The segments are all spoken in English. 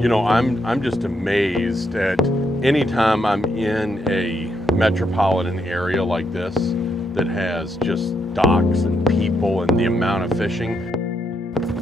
You know, I'm I'm just amazed at anytime I'm in a metropolitan area like this that has just docks and people and the amount of fishing.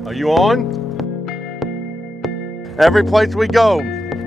Are you on? Every place we go,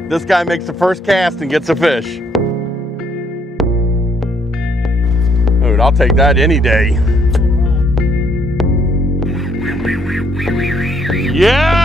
this guy makes the first cast and gets a fish. Dude, I'll take that any day. Yeah!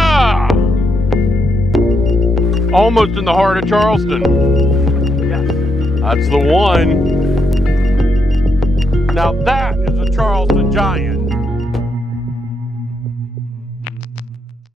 Almost in the heart of Charleston. Yes. That's the one. Now that is a Charleston Giant.